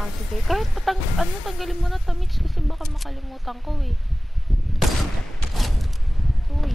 Ah, sige. Kahit patang, ano, tanggalin mo na to, Mitch, kasi baka makalimutan ko eh. Uy.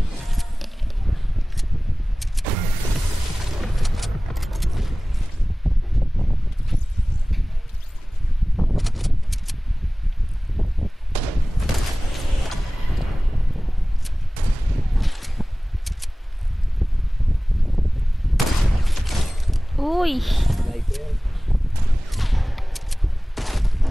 Uy. Sniper.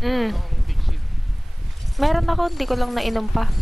Mm. Meron ako, hindi ko lang nainom pa.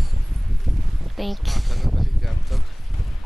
Thanks. Sumasagot na si Hotdog.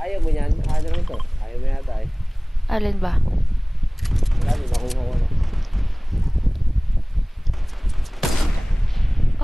Ayaw mo yan? Ano lang to? Ayaw mo yata eh. Alin ba? Dami, nakuha ko na.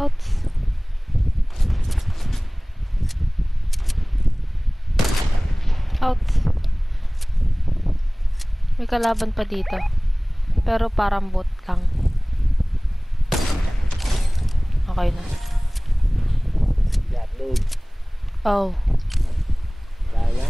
Outs. Outs. May kalaban pa dito. Pero parang bot lang. Okay na. Jatlog. Oh. Wala na.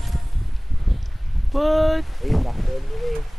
What? Ayun, backdoor mo na eh.